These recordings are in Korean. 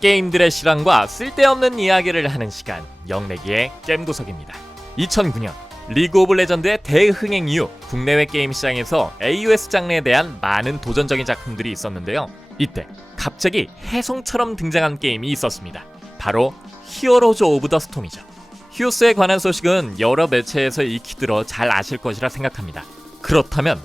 게임들의 실황과 쓸데없는 이야기를 하는 시간 영래기의 겜도석입니다. 2009년 리그 오브 레전드의 대흥행 이후 국내외 게임 시장에서 AOS 장르에 대한 많은 도전적인 작품들이 있었는데요. 이때 갑자기 해성처럼 등장한 게임이 있었습니다. 바로 히어로즈 오브 더 스톰이죠. 히오스에 관한 소식은 여러 매체에서 익히 들어 잘 아실 것이라 생각합니다. 그렇다면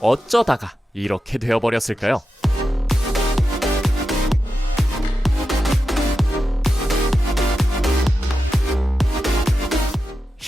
어쩌다가 이렇게 되어버렸을까요?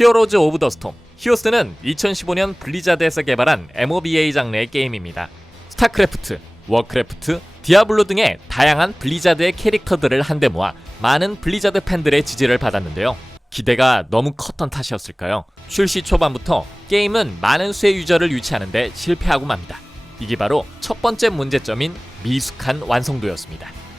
히어로즈 오브 더 스톰 히오스는 2015년 블리자드에서 개발한 MOBA 장르의 게임입니다. 스타크래프트, 워크래프트, 디아블로 등의 다양한 블리자드의 캐릭터들을 한데 모아 많은 블리자드 팬들의 지지를 받았는데요. 기대가 너무 컸던 탓이었을까요? 출시 초반부터 게임은 많은 수의 유저를 유치하는데 실패하고 맙니다. 이게 바로 첫 번째 문제점인 미숙한 완성도였습니다.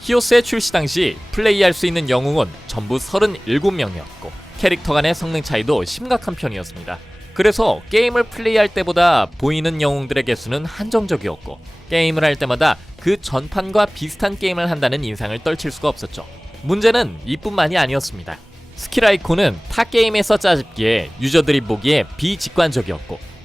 히오스의 출시 당시 플레이할 수 있는 영웅은 전부 37명이었고 캐릭터 간의 성능 차이도 심각한 편이었습니다. 그래서 게임을 플레이할 때보다 보이는 영웅들의 개수는 한정적이었고 게임을 할 때마다 그 전판과 비슷한 게임을 한다는 인상을 떨칠 수가 없었죠. 문제는 이뿐만이 아니었습니다. 스킬 아이콘은 타 게임에서 짜집기에 유저들이 보기에 비직관적이었고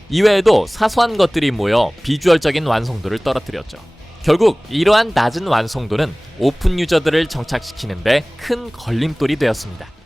이외에도 사소한 것들이 모여 비주얼적인 완성도를 떨어뜨렸죠. 결국 이러한 낮은 완성도는 오픈 유저들을 정착시키는데 큰 걸림돌이 되었습니다.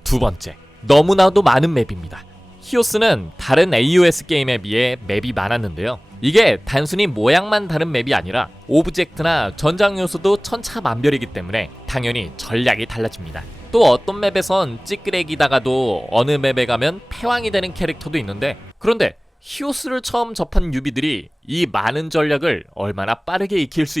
두 번째, 너무나도 많은 맵입니다. 히오스는 다른 AOS 게임에 비해 맵이 많았는데요. 이게 단순히 모양만 다른 맵이 아니라 오브젝트나 전장 요소도 천차만별이기 때문에 당연히 전략이 달라집니다. 또 어떤 맵에선 찌끄레기다가도 어느 맵에 가면 패왕이 되는 캐릭터도 있는데 그런데 히오스를 처음 접한 유비들이 이 많은 전략을 얼마나 빠르게 익힐 수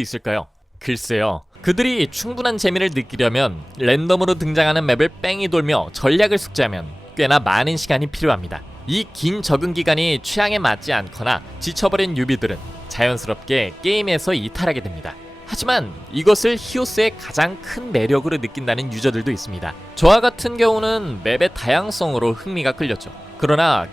있을까요? 글쎄요. 그들이 충분한 재미를 느끼려면 랜덤으로 등장하는 맵을 뺑이 돌며 전략을 숙지하면 꽤나 많은 시간이 필요합니다. 이 긴 적응 기간이 취향에 맞지 않거나 지쳐버린 유비들은 자연스럽게 게임에서 이탈하게 됩니다. 하지만 이것을 히오스의 가장 큰 매력으로 느낀다는 유저들도 있습니다. 저와 같은 경우는 맵의 다양성으로 흥미가 끌렸죠. 그러나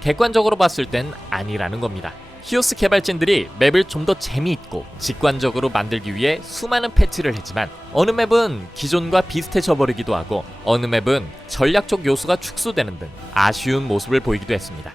객관적으로 봤을 땐 아니라는 겁니다. 히오스 개발진들이 맵을 좀 더 재미있고 직관적으로 만들기 위해 수많은 패치를 했지만 어느 맵은 기존과 비슷해져 버리기도 하고 어느 맵은 전략적 요소가 축소되는 등 아쉬운 모습을 보이기도 했습니다.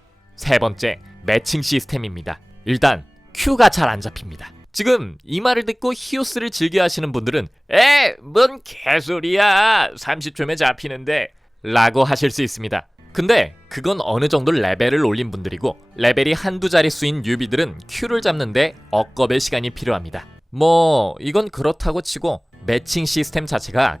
세 번째, 매칭 시스템입니다. 일단 Q가 잘 안 잡힙니다. 지금 이 말을 듣고 히오스를 즐겨 하시는 분들은 에, 뭔 개소리야. 30초면 잡히는데 라고 하실 수 있습니다. 근데 그건 어느 정도 레벨을 올린 분들이고 레벨이 한두 자릿수인 뉴비들은 Q를 잡는데 억겁의 시간이 필요합니다. 뭐 이건 그렇다고 치고 매칭 시스템 자체가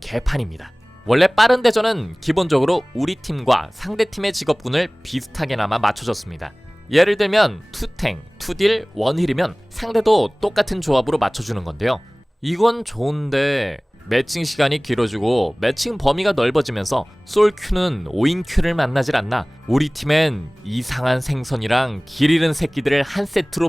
개판입니다. 원래 빠른 대전은 기본적으로 우리 팀과 상대 팀의 직업군을 비슷하게나마 맞춰줬습니다. 예를 들면 투탱, 투딜, 원힐이면 상대도 똑같은 조합으로 맞춰주는 건데요. 이건 좋은데 매칭 시간이 길어지고 매칭 범위가 넓어지면서 솔 큐는 5인 큐를 만나질 않나. 우리 팀엔 이상한 생선이랑 길 잃은 새끼들을 한 세트로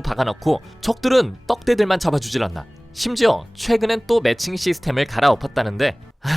박아넣고 적들은 떡대들만 잡아주질 않나. 심지어 최근엔 또 매칭 시스템을 갈아엎었다는데 하...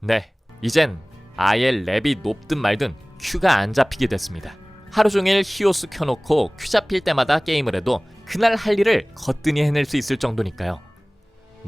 네 이젠 아예 랩이 높든 말든 큐가 안 잡히게 됐습니다. 하루 종일 히오스 켜놓고 큐 잡힐 때마다 게임을 해도 그날 할 일을 거뜬히 해낼 수 있을 정도니까요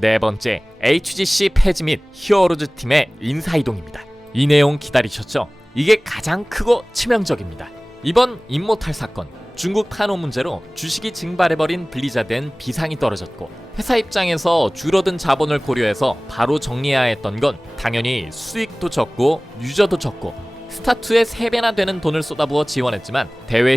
네 번째, HGC 패지 및 히어로즈 팀의 인사이동입니다. 이 내용 기다리셨죠? 이게 가장 크고 치명적입니다. 이번 임모탈 사건, 중국 탄호 문제로 주식이 증발해버린 블리자드엔 비상이 떨어졌고 회사 입장에서 줄어든 자본을 고려해서 바로 정리해야 했던 건 당연히 수익도 적고 유저도 적고 스타투의 3배나 되는 돈을 쏟아부어 지원했지만 대회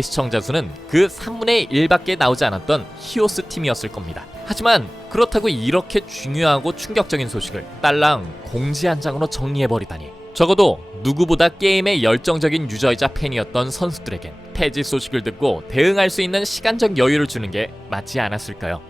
시청자 수는 그 3분의 1밖에 나오지 않았던 히오스 팀이었을 겁니다. 하지만 그렇다고 이렇게 중요하고 충격적인 소식을 딸랑 공지 한 장으로 정리해버리다니 적어도 누구보다 게임의 열정적인 유저이자 팬이었던 선수들에겐 폐지 소식을 듣고 대응할 수 있는 시간적 여유를 주는 게 맞지 않았을까요?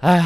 아...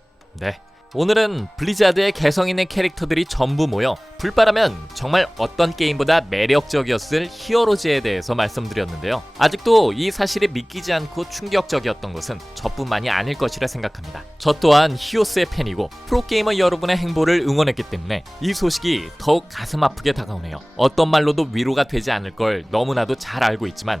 네. 오늘은 블리자드의 개성 있는 캐릭터들이 전부 모여 불바라면 정말 어떤 게임보다 매력적이었을 히어로즈에 대해서 말씀드렸는데요. 아직도 이 사실이 믿기지 않고 충격적이었던 것은 저뿐만이 아닐 것이라 생각합니다. 저 또한 히오스의 팬이고 프로게이머 여러분의 행보를 응원했기 때문에 이 소식이 더욱 가슴 아프게 다가오네요. 어떤 말로도 위로가 되지 않을 걸 너무나도 잘 알고 있지만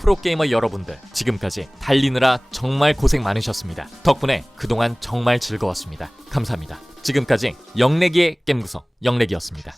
프로게이머 여러분들 지금까지 달리느라 정말 고생 많으셨습니다. 덕분에 그동안 정말 즐거웠습니다. 감사합니다. 지금까지 영래기의 게임구석 영래기였습니다.